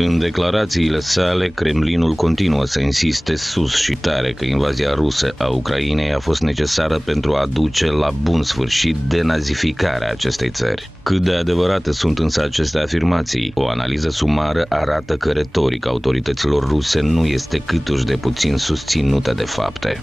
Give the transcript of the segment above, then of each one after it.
În declarațiile sale, Kremlinul continuă să insiste sus și tare că invazia rusă a Ucrainei a fost necesară pentru a duce la bun sfârșit denazificarea acestei țări. Cât de adevărate sunt însă aceste afirmații? O analiză sumară arată că retorica autorităților ruse nu este câtuși de puțin susținută de fapte.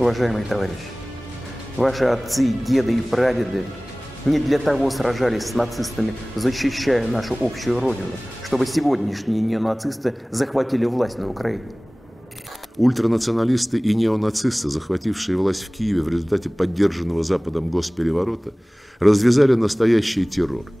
Уважаемые товарищи, ваши отцы, деды и прадеды не для того сражались с нацистами, защищая нашу общую родину, чтобы сегодняшние неонацисты захватили власть на Украине. Ультранационалисты и неонацисты, захватившие власть в Киеве в результате поддержанного Западом госпереворота, развязали настоящий террор.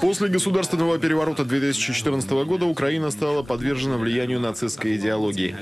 После государственного переворота 2014 года Украина стала подвержена влиянию нацистской идеологии.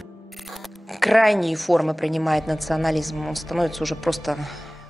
Крайние формы принимает национализм. Он становится уже просто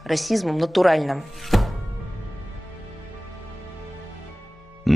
расизмом натуральным.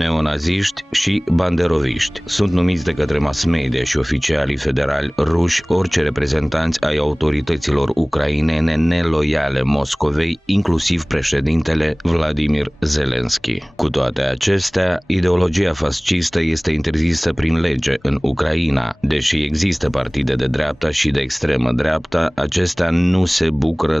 Neonaziști și banderoviști sunt numiți de către mass media și oficialii federali ruși orice reprezentanți ai autorităților ucrainene neloiale Moscovei, inclusiv președintele Vladimir Zelensky. Cu toate acestea, ideologia fascistă este interzisă prin lege în Ucraina. Deși există partide de dreapta și de extremă dreapta, acestea nu se bucură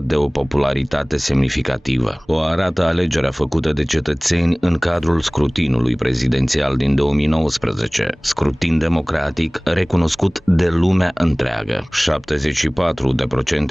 de o popularitate semnificativă. O arată alegerea făcută de cetățeni în cadrul scrutinului scrutinului prezidențial din 2019, scrutin democratic recunoscut de lumea întreagă.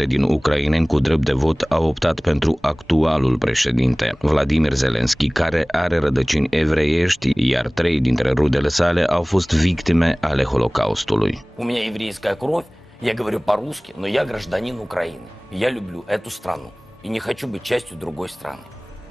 74% din ucraineni cu drept de vot au optat pentru actualul președinte, Vladimir Zelensky, care are rădăcini evreiești, iar trei dintre rudele sale au fost victime ale Holocaustului. У меня еврейская кровь, я говорю по-русски, но я гражданин Украины. Я люблю эту страну и не хочу быть частью другой страны.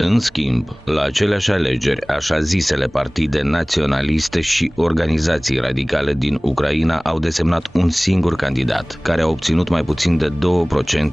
În schimb, la aceleași alegeri, așa zisele partide naționaliste și organizații radicale din Ucraina au desemnat un singur candidat, care a obținut mai puțin de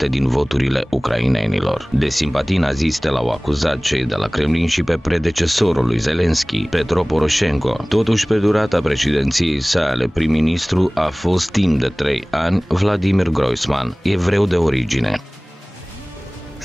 2% din voturile ucrainenilor. De simpatii naziste l-au acuzat cei de la Kremlin și pe predecesorul lui Zelensky, Petro Poroshenko. Totuși, pe durata președinției sale, prim-ministru a fost timp de trei ani Vladimir Groisman, evreu de origine.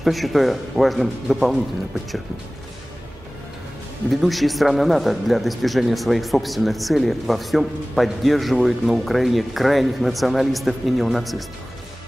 Что считаю важным дополнительно подчеркнуть. Ведущие страны НАТО для достижения своих собственных целей во всем поддерживают на Украине крайних националистов и неонацистов.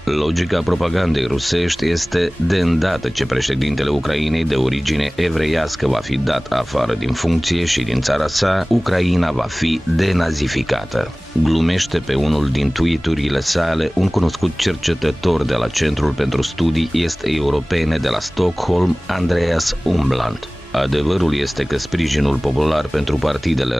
Logica propagandei rusești este de îndată ce președintele Ucrainei de origine evreiască va fi dat afară din funcție și din țara sa, Ucraina va fi denazificată. Glumește pe unul din tweeturile sale un cunoscut cercetător de la Centrul pentru Studii Est-Europene de la Stockholm, Andreas Umbland. Adevărul este că sprijinul popular pentru partidele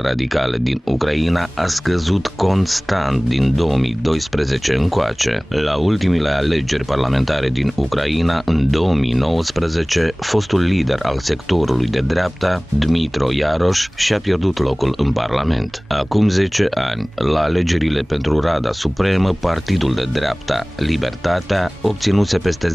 radicale din Ucraina a scăzut constant din 2012 încoace. La ultimile alegeri parlamentare din Ucraina, în 2019, fostul lider al sectorului de dreapta, Dmitro Iaroș, și-a pierdut locul în Parlament. Acum 10 ani, la alegerile pentru Rada Supremă, partidul de dreapta, Libertatea, obținuse peste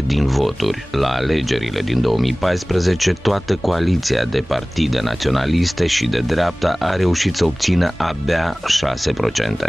10% din voturi. La alegerile din 2014, toată coaliția de partide naționaliste și de dreapta a reușit să obțină abia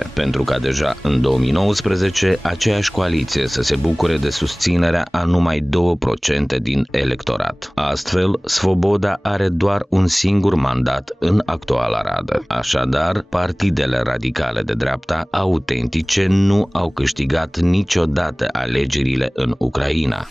6%, pentru ca deja în 2019 aceeași coaliție să se bucure de susținerea a numai 2% din electorat. Astfel, Svoboda are doar un singur mandat în actuala radă. Așadar, partidele radicale de dreapta autentice nu au câștigat niciodată alegerile în Ucraina.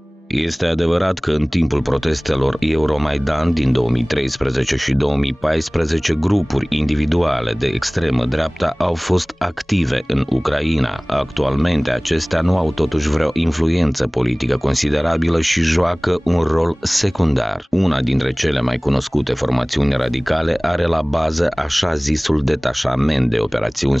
Este adevărat că în timpul protestelor Euromaidan din 2013 și 2014 grupuri individuale de extremă dreapta au fost active în Ucraina. Actualmente acestea nu au totuși vreo influență politică considerabilă și joacă un rol secundar. Una dintre cele mai cunoscute formațiuni radicale are la bază așa zisul detașament de operațiuni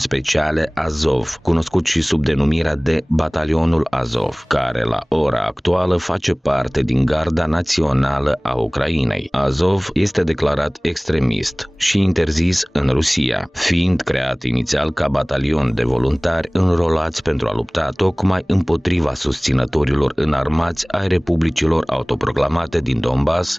speciale Azov, cunoscut și sub denumirea de Batalionul Azov, care la ora actuală face face parte din Garda Națională a Ucrainei. Azov este declarat extremist și interzis în Rusia, fiind creat inițial ca batalion de voluntari înrolați pentru a lupta tocmai împotriva susținătorilor înarmați ai republicilor autoproclamate din Donbass,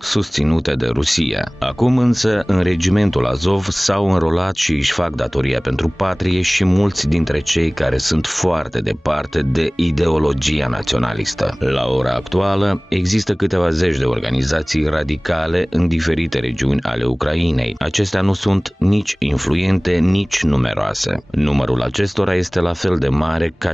susținute de Rusia. Acum însă, în regimentul Azov s-au înrolat și își fac datoria pentru patrie și mulți dintre cei care sunt foarte departe de ideologia naționalistă. La ora actuală, există câteva zeci de organizații radicale în diferite regiuni ale Ucrainei. Acestea nu sunt nici influente, nici numeroase. Numărul acestora este la fel de mare ca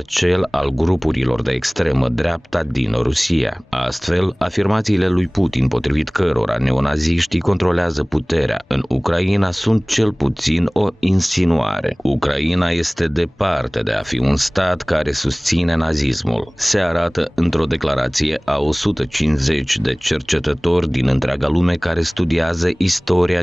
cel al grupurilor de extremă dreapta din Rusia. Astfel, afirmațiile lui Putin potrivit cărora neonaziștii controlează puterea în Ucraina sunt cel puțin o insinuare. Ucraina este departe de a fi un stat care susține nazismul. Se arată într-o declarație a 150 de cercetători din întreaga lume care studiază istoria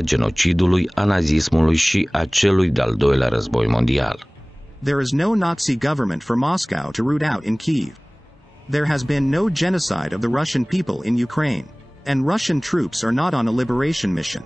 genocidului, a nazismului și a celui de-al doilea război mondial. There is no Nazi government for Moscow to root out in Kiev. There has been no genocide of the Russian people in Ukraine, and Russian troops are not on a liberation mission.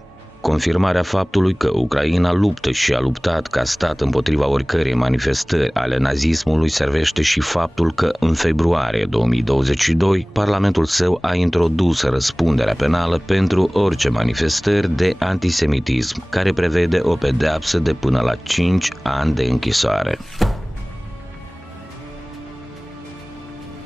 confirmarea faptului că Ucraina luptă și a luptat ca stat împotriva oricărei manifestări ale nazismului servește și faptul că în februarie 2022 Parlamentul său a introdus răspunderea penală pentru orice manifestări de antisemitism, care prevede o pedeapsă de până la 5 ani de închisoare.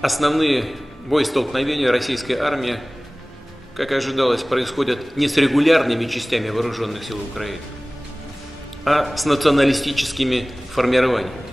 Основные боестолкновения российской армии как ожидалось, происходят не с регулярными частями вооруженных сил Украины, а с националистическими формированиями.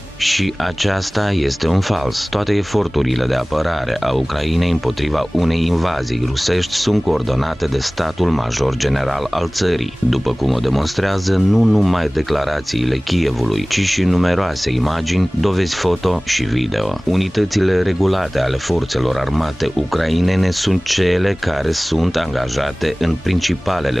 Și aceasta este un fals. Toate eforturile de apărare a Ucrainei împotriva unei invazii rusești sunt coordonate de statul major general al țării, după cum o demonstrează nu numai declarațiile Kievului, ci și numeroase imagini, dovezi foto și video. Unitățile regulate ale forțelor armate ucrainene sunt cele care sunt angajate în principalele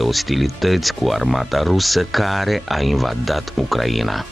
ostilități cu armata rusă care a invadat Ucraina.